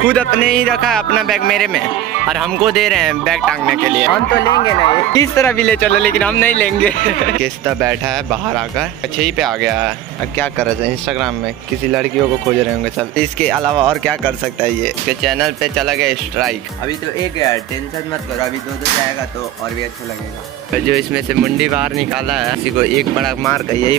खुद अपने ही रखा है अपना बैग मेरे में। और हमको दे रहे हैं बैग टांगने के लिए। हम तो लेंगे नहीं किस तरह भी ले चलो लेकिन हम नहीं लेंगे। किस्ता बैठा है बाहर आकर। अच्छे ही पे आ गया है। अब क्या कर रहे थे इंस्टाग्राम में किसी लड़कियों को खोज रहे होंगे सब। इसके अलावा और क्या कर सकता है ये? इसके चैनल पे चला गया स्ट्राइक अभी तो एक है टेंशन मत करो। अभी दो दो जाएगा तो और भी अच्छा लगेगा। जो इसमें से मुंडी बाहर निकाला है किसी को एक बड़ा मार कर यही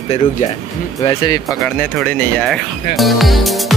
पे रुक जाए। तो वैसे भी पकड़ने थोड़े नहीं आएगा।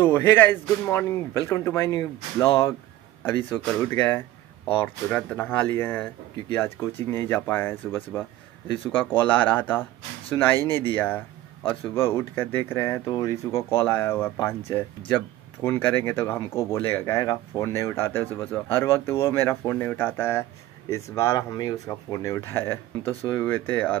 तो hey guys good morning welcome to my new blog अभी सोकर उठ गए और तुरंत नहा लिए हैं, क्योंकि आज कोचिंग नहीं जा पाए हैं सुबह सुबह। रिशु का कॉल आ रहा था, सुनाई नहीं दिया है। और सुबह उठ कर देख रहे हैं तो रिशु का कॉल आया हुआ है पाँच छः जब फ़ोन करेंगे तो हमको बोलेगा, कहेगा, फ़ोन नहीं उठाते सुबह सुबह। हर वक्त वो मेरा फ़ोन नहीं उठाता है। इस बार हम ही उसका फ़ोन नहीं उठाया हम तो सोए हुए थे और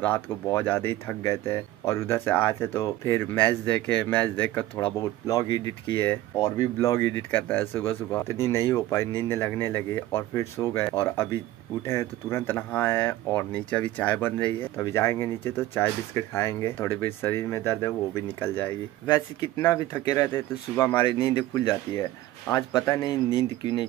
रात को बहुत ज़्यादा ही थक गए थे। और उधर से आए थे तो फिर मैच देखे, मैच देख कर थोड़ा बहुत ब्लॉग एडिट किए और भी ब्लॉग एडिट करता है सुबह सुबह। इतनी नहीं हो पाई, नींद लगने लगी और फिर सो गए और अभी उठे हैं तो तुरंत नहाए और नीचे अभी चाय बन रही है। तो अभी जाएँगे नीचे तो चाय बिस्किट खाएँगे। थोड़ी देर शरीर में दर्द है, वो भी निकल जाएगी। वैसे कितना भी थके रहते तो सुबह हमारी नींद खुल जाती है। आज पता नहीं नींद क्यों नहीं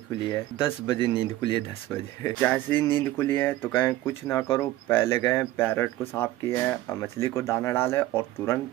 खुली है। दस बजे नींद खुली है, दस बजे। जैसे ही नींद खुली है तो कहें कुछ ना करो, पहले गए पैरट को साफ़ किए हैं, मछली को दाना डाले और तुरंत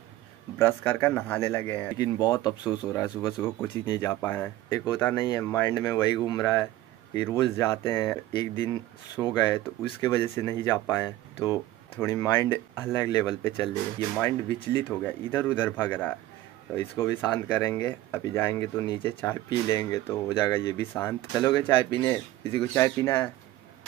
ब्रश कर कर नहाने लगे हैं। लेकिन बहुत अफसोस हो रहा है सुबह सुबह कुछ ही नहीं जा पाए हैं। एक होता नहीं है, माइंड में वही घूम रहा है कि रोज़ जाते हैं, एक दिन सो गए तो उसके वजह से नहीं जा पाए तो थोड़ी माइंड अलग लेवल पे चल रही है। ये माइंड विचलित हो गया इधर उधर भाग रहा है। तो इसको भी शांत करेंगे। अभी जाएँगे तो नीचे चाय पी लेंगे तो हो जाएगा ये भी शांत। चलोगे चाय पीने? किसी को चाय पीना है?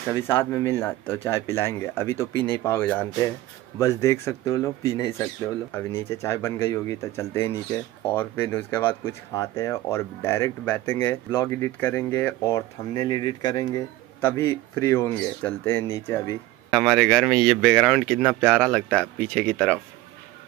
कभी साथ में मिलना तो चाय पिलाएँगे। अभी तो पी नहीं पाओगे, जानते हैं। बस देख सकते हो लोग, पी नहीं सकते हो लोग। अभी नीचे चाय बन गई होगी तो चलते हैं नीचे। और फिर उसके बाद कुछ खाते हैं और डायरेक्ट बैठेंगे, ब्लॉग एडिट करेंगे और थंबनेल एडिट करेंगे, तभी फ्री होंगे। चलते हैं नीचे अभी। हमारे घर में ये बैकग्राउंड कितना प्यारा लगता है पीछे की तरफ़।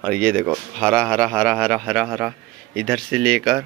और ये देखो, हरा हरा हरा हरा हरा हरा। इधर से लेकर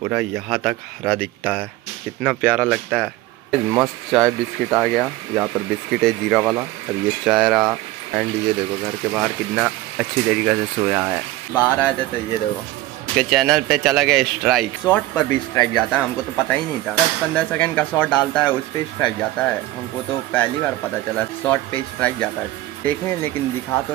पूरा यहाँ तक हरा दिखता है। कितना प्यारा लगता है। मस्त चाय बिस्किट आ गया। यहाँ पर बिस्किट है जीरा वाला। और ये चाय रहा। एंड ये देखो घर के बाहर कितना अच्छी तरीके से सोया है। बाहर आए थे तो ये देखो। के चैनल पे चला गया स्ट्राइक शॉर्ट पर भी स्ट्राइक जाता है, हमको तो पता ही नहीं था। दस पंद्रह सेकंड का शॉर्ट डालता है, उस पर स्ट्राइक जाता है। हमको तो पहली बार पता चला शॉर्ट पे स्ट्राइक जाता है। देखें लेकिन दिखा तो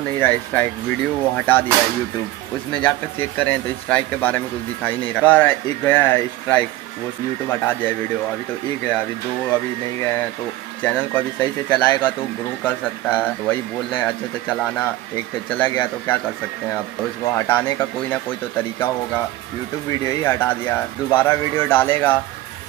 नहीं रहा स्ट्राइक वीडियो वो हटा दिया है यूट्यूब उसमें जाकर चेक करें तो स्ट्राइक के बारे में कुछ दिखाई नहीं रहा। एक गया है स्ट्राइक वो यूट्यूब हटा दिया है वीडियो अभी तो एक गया, अभी दो अभी नहीं गए हैं तो चैनल को अभी सही से चलाएगा तो ग्रो कर सकता है। तो वही बोल रहे हैं, अच्छे से चलाना, एक से चला गया तो क्या कर सकते हैं अब? तो उसको हटाने का कोई ना कोई तो तरीका होगा। यूट्यूब वीडियो ही हटा दिया। दोबारा वीडियो डालेगा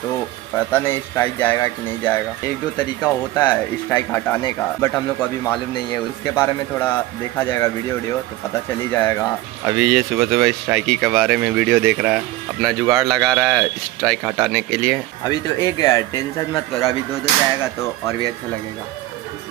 तो पता नहीं स्ट्राइक जाएगा कि नहीं जाएगा। एक दो तरीका होता है स्ट्राइक हटाने का बट हम लोग को अभी मालूम नहीं है। उसके बारे में थोड़ा देखा जाएगा वीडियो वीडियो तो पता चल ही जाएगा। अभी ये सुबह सुबह स्ट्राइकी के बारे में वीडियो देख रहा है। अपना जुगाड़ लगा रहा है स्ट्राइक हटाने के लिए। अभी तो एक है टेंशन मत करो। अभी दो दो जाएगा तो और भी अच्छा लगेगा।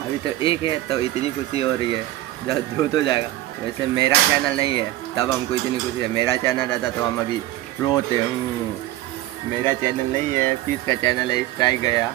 अभी तो एक है तो इतनी खुशी हो रही है। जब दो तो जाएगा। वैसे मेरा चैनल नहीं है तब हमको इतनी खुशी है। मेरा चैनल रहता तो हम अभी रोते हूँ मेरा चैनल नहीं है फ़ीस का चैनल है स्ट्राइक गया।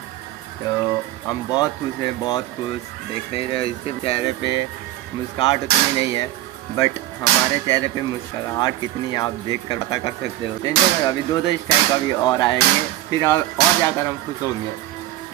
तो हम बहुत खुश हैं, बहुत खुश। देख नहीं रहे इसके चेहरे पे मुस्कुराहट उतनी नहीं है बट हमारे चेहरे पे मुस्कुराहट कितनी आप देख कर पता कर सकते हो। टेंशन अभी दो दो स्ट्राइक अभी और आएँगे, फिर और जाकर हम खुश होंगे।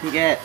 ठीक है?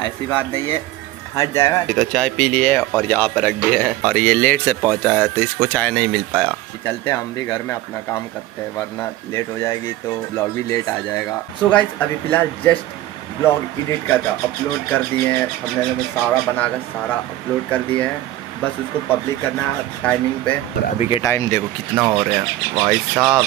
ऐसी बात नहीं है। हट जाएगा। तो चाय पी लिए और यहाँ पर रख दिए हैं। और ये लेट से पहुँचा है तो इसको चाय नहीं मिल पाया। चलते हम भी घर में अपना काम करते हैं, वरना लेट हो जाएगी तो ब्लॉग भी लेट आ जाएगा। सो so गाइज़ अभी फ़िलहाल जस्ट ब्लॉग एडिट कर अपलोड कर दिए हैं। हमने सारा बनाकर सारा अपलोड कर दिए हैं। बस उसको पब्लिक करना है टाइमिंग पे। और अभी के टाइम देखो कितना हो रहा है। भाई साहब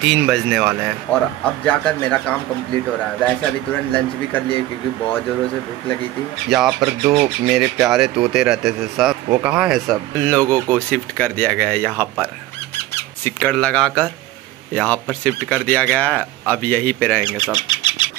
तीन बजने वाले हैं। और अब जाकर मेरा काम कंप्लीट हो रहा है। वैसे अभी तुरंत लंच भी कर लिए क्योंकि बहुत ज़ोरों से भूख लगी थी। यहाँ पर दो मेरे प्यारे तोते रहते थे सब। वो कहाँ है सब? उन लोगों को शिफ्ट कर दिया गया है यहाँ पर। सिक्कड़ लगा कर यहाँ पर शिफ्ट कर दिया गया है। अब यहीं पे रहेंगे सब।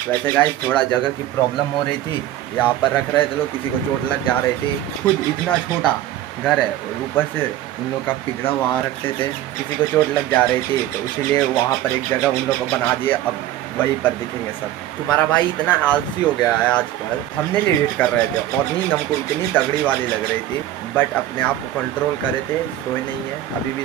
वैसे गाइस थोड़ा जगह की प्रॉब्लम हो रही थी। यहाँ पर रख रहे थे लोग किसी को चोट लग जा रही थी। खुद इतना छोटा। घर है। ऊपर से उन लोग का पिजड़ा वहाँ रखते थे। किसी को चोट लग जा रही थी तो इसीलिए वहाँ पर एक जगह उन लोग को बना दिए अब वहीं पर दिखेंगे सब। तुम्हारा भाई इतना आलसी हो गया है आजकल। हमने एडिट कर रहे थे और नींद हमको इतनी तगड़ी वाली लग रही थी बट अपने आप को कंट्रोल करे थे। सोए नहीं है। अभी भी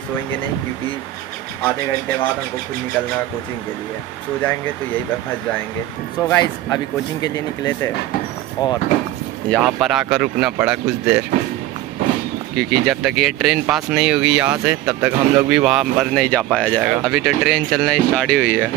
सोएँगे नहीं, क्योंकि आधे घंटे बाद हमको खुद निकलना है कोचिंग के लिए। सो जाएँगे तो यहीं पर फंस जाएँगे। सो गाइस अभी कोचिंग के लिए निकले थे और यहाँ पर आकर रुकना पड़ा कुछ देर। क्योंकि जब तक ये ट्रेन पास नहीं होगी यहाँ से, तब तक हम लोग भी वहाँ पर नहीं जा पाया जाएगा। अभी तो ट्रेन चलना स्टार्ट ही हुई है।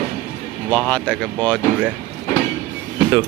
वहाँ तक है बहुत दूर है। तो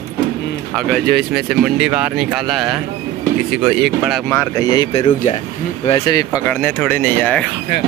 अगर जो इसमें से मुंडी बाहर निकाला है, किसी को एक पड़क मार कर यहीं पे रुक जाए, वैसे भी पकड़ने थोड़े नहीं आएगा।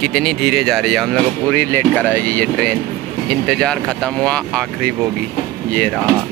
कितनी धीरे जा रही है। हम लोग को पूरी लेट कराएगी ये ट्रेन। इंतज़ार ख़त्म हुआ, आखिरी बोगी। ये रहा।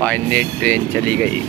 फाइनली ट्रेन चली गई।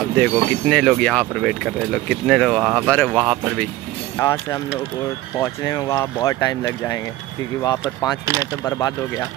अब देखो, कितने लोग यहाँ पर वेट कर रहे हैं लोग, कितने लोग वहाँ पर वहाँ पर भी। यहाँ से हम लोग को पहुँचने में वहाँ बहुत टाइम लग जाएँगे, क्योंकि वहाँ पर पाँच मिनट तो बर्बाद हो गया।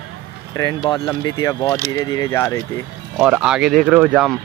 ट्रेन बहुत लंबी थी और बहुत धीरे धीरे जा रही थी। और आगे देख रहे हो जाम,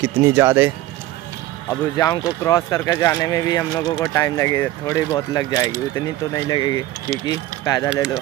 कितनी ज़्यादा। अब उस जाम को क्रॉस करके जाने में भी हम लोगों को टाइम लगेगा थोड़ी बहुत लग जाएगी, उतनी तो नहीं लगेगी, क्योंकि पैदल है लोग।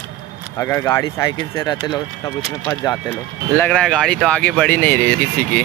अगर गाड़ी साइकिल से रहते लोग, तब उसमें फंस जाते लोग। लग रहा है गाड़ी तो आगे बढ़ नहीं रही किसी की।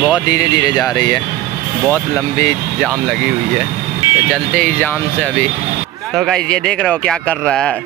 बहुत धीरे धीरे जा रही है। बहुत लंबी जाम लगी हुई है। तो चलते ही जाम से अभी। तो गाइज़ ये देख रहे हो क्या कर रहा है?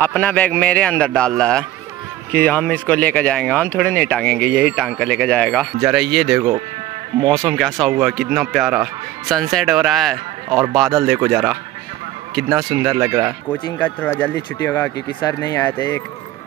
अपना बैग मेरे अंदर डाल रहा है कि हम इसको लेकर जाएँगे। हम थोड़े नहीं टांगेंगे, यही टांग कर लेकर जाएगा। जरा ये देखो, मौसम कैसा हुआ, कितना प्यारा। सनसेट हो रहा है और बादल देखो जरा, कितना सुंदर लग रहा है। कोचिंग का थोड़ा जल्दी छुट्टी होगा क्योंकि सर नहीं आए थे एक।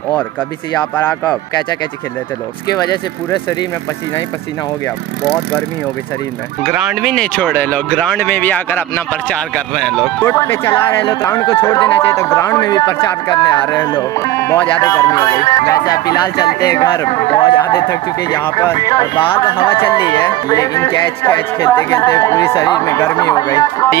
और कभी से यहाँ पर आकर कैचा कैची खेल रहे थे लोग। उसके वजह से पूरे शरीर में पसीना ही पसीना हो गया। बहुत गर्मी हो गई शरीर में। ग्राउंड भी नहीं छोड़ रहे लोग। ग्राउंड में भी आकर अपना प्रचार कर रहे हैं लोग। रोड पे चला रहे लोग। ग्राउंड को छोड़ देना चाहिए तो ग्राउंड में भी प्रचार करने आ रहे हैं लोग। बहुत ज़्यादा गर्मी हो गई। वैसे फ़िलहाल चलते हैं घर। बहुत ज़्यादा थक चुके हैं यहाँ पर। बाहर हवा चल रही है। लेकिन कैच कैच खेलते खेलते पूरी शरीर में गर्मी हो गई।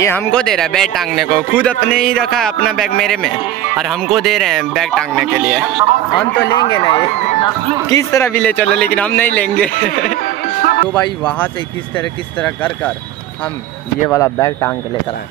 ये हमको दे रहा है बैग टांगने को। खुद अपने ही रखा है अपना बैग मेरे में। और हमको दे रहे हैं बैग टांगने के लिए। हम तो लेंगे नहीं किस तरह भी ले चलो, लेकिन हम नहीं लेंगे। तो भाई वहाँ से किस तरह किस तरह कर कर हम ये वाला बैग टांग के लेकर आए।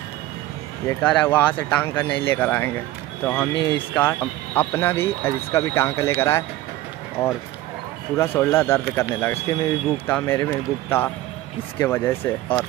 ये कर रहा है वहाँ से टांग कर नहीं लेकर आएँगे। तो हम ही इसका अपना भी, और इसका भी टांग कर लेकर आए, और पूरा शोल्डर दर्द करने लगा। इसके में भी भूख था, मेरे में भी भूख था, इसके वजह से। और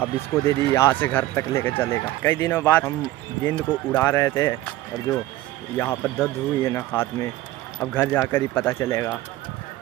अब इसको दे दी, यहाँ से घर तक लेकर चलेगा। कई दिनों बाद हम गेंद को उड़ा रहे थे, और जो यहाँ पर दर्द हुई है ना हाथ में, अब घर जाकर ही पता चलेगा।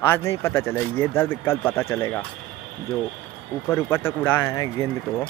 आज नहीं पता चलेगा ये दर्द कल पता चलेगा। जो ऊपर ऊपर तक उड़ाए हैं गेंद को,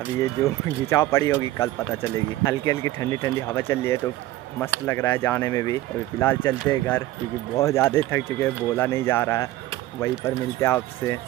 अब ये जो घिंचाव पड़ी होगी कल पता चलेगी। हल्की हल्की ठंडी ठंडी हवा चल रही है तो मस्त लग रहा है जाने में भी। अभी फ़िलहाल चलते हैं घर, क्योंकि बहुत ज़्यादा थक चुके हैं, बोला नहीं जा रहा है। वहीं पर मिलते हैं आपसे।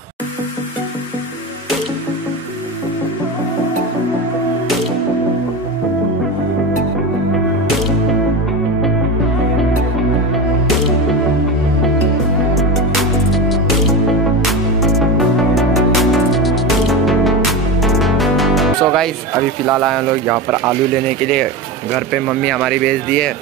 अभी फ़िलहाल आए हम लोग यहाँ पर आलू लेने के लिए। घर पे मम्मी हमारी भेज दी है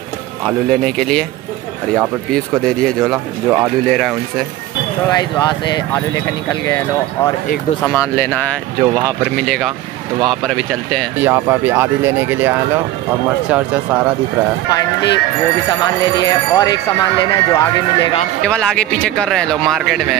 आलू लेने के लिए और यहाँ पर पीस को दे दिए झोला, जो आलू ले रहा है उनसे। तो वहाँ से आलू लेकर निकल गए लोग और एक दो सामान लेना है जो वहाँ पर मिलेगा। तो वहाँ पर अभी चलते हैं। यहाँ पर अभी आदि लेने के लिए आए लोग और मर्चा वर्चा सारा दिख रहा है। फाइनली वो भी सामान ले लिए और एक सामान लेना है जो आगे मिलेगा। केवल आगे पीछे कर रहे हैं लोग मार्केट में।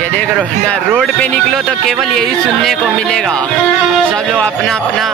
ये देख रहे हो ना रोड पे निकलो तो केवल यही सुनने को मिलेगा। सब लोग अपना अपना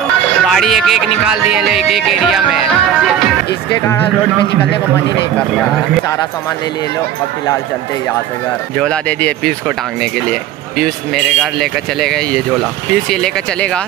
गाड़ी एक एक निकाल दिए एक एक एरिया में। इसके कारण रोड पे निकलने को मन ही नहीं कर रहा है। सारा सामान ले लिए लो और फ़िलहाल चलते हैं यहाँ से घर। झोला दे दिए पीस को टांगने के लिए। पीयूष मेरे घर लेकर चले गए ये झोला। पीयूष ये लेकर चलेगा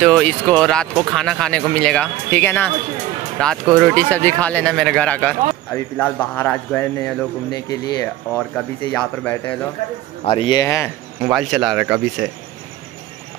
तो इसको रात को खाना खाने को मिलेगा, ठीक है ना? रात को रोटी सब्ज़ी खा लेना मेरे घर आकर। अभी फ़िलहाल बाहर आज गए नहीं लोग घूमने के लिए और कभी से यहाँ पर बैठे हैं लोग। और ये है, मोबाइल चला रहा कभी से।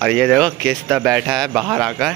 और ये देखो, किस तरह बैठा है बाहर आकर।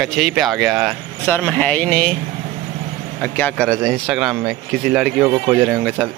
कचही पे आ गया है। शर्म है ही नहीं। अब क्या कर रहे थे इंस्टाग्राम में किसी लड़कियों को खोज रहे होंगे सब।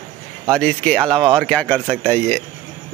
और इसके अलावा और क्या कर सकता है ये?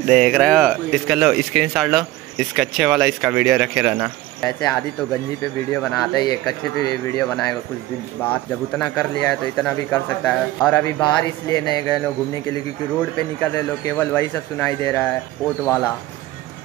देख रहे हो? इसका लो स्क्रीन शॉट लो। इस कच्चे वाला इसका वीडियो रखे रहना। ऐसे आदि तो गंजी पे वीडियो बनाते हैं ये कच्चे पे वीडियो बनाएगा कुछ दिन बाद। जब उतना कर लिया है तो इतना भी कर सकता है। और अभी बाहर इसलिए नहीं गए लोग घूमने के लिए क्योंकि रोड पे निकल रहे लोग केवल वही सब सुनाई दे रहा है ओट वाला।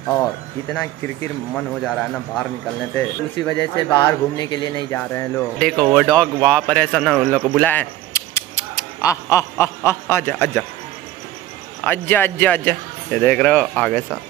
और इतना किरकिर मन हो जा रहा है ना बाहर निकलने पे। उसी वजह से बाहर घूमने के लिए नहीं जा रहे हैं लोग। देखो वो डॉग वहाँ पर ऐसा ना उन लोग को बुलाए। आ आ आ आ आजा आजा आजा आजा आजा ये देख रहे हो, आगे सा।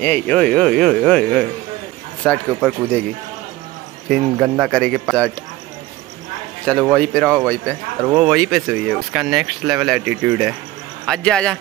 यो यो यो यो यो शर्ट के ऊपर कूदेगी। फिर गंदा करेगी शर्ट। चलो, वहीं पे रहो, वहीं पे। और वो वहीं पे सोई है, उसका नेक्स्ट लेवल एटीट्यूड है। आजा आजा।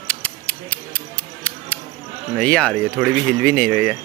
नहीं आ रही है, थोड़ी भी हिल भी नहीं रही है।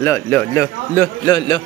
लो लो लो लो लो लो।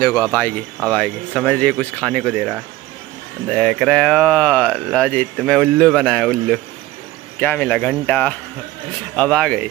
देखो, अब आएगी अब आएगी। समझ रही है, कुछ खाने को दे रहा है। देख रहे हो, लो जी, तुम्हें उल्लू बनाया, उल्लू। क्या मिला? घंटा। अब आ गई।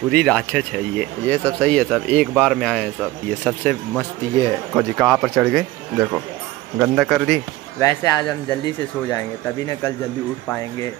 पूरी राक्षस है ये। ये सब सही है सब। एक बार में आए हैं सब। ये सबसे मस्त ये है। कोजी कहाँ पर चढ़ गए? देखो। गंदा कर दी। वैसे आज हम जल्दी से सो जाएँगे। तभी ना कल जल्दी उठ पाएँगे।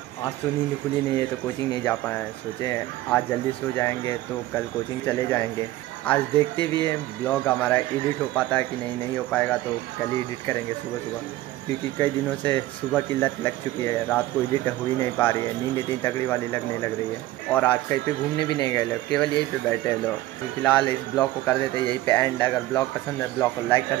आज तो नींद खुली नहीं है तो कोचिंग नहीं जा पाए सोचे आज जल्दी सो जाएँगे तो कल कोचिंग चले जाएँगे। आज देखते भी हैं ब्लॉग हमारा एडिट हो पाता है कि नहीं नहीं हो पाएगा तो कल ही एडिट करेंगे सुबह सुबह। क्योंकि कई दिनों से सुबह की लत लग चुकी है, रात को एडिट हो ही नहीं पा रही है, नींद इतनी तगड़ी वाली लगने लग रही है। और आज कहीं पे घूमने भी नहीं गए लोग, केवल यहीं पे बैठे हैं लोग। तो फ़िलहाल इस ब्लॉग को कर देते हैं, यहीं पे एंड अगर ब्लॉग पसंद है ब्लॉग को लाइक कर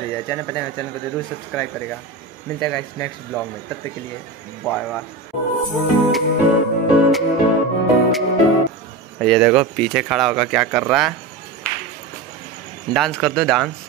दीजिए। चैनल पर चैनल को ज़रूर सब्सक्राइब करेगा मिल जाएगा इस नेक्स्ट ब्लॉग में। तब तक के लिए बाय बाय ये देखो, पीछे खड़ा होगा क्या कर रहा है? डांस कर दो डांस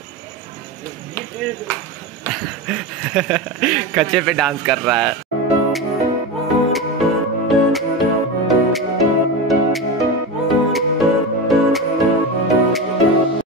कच्चे पे डांस कर रहा है।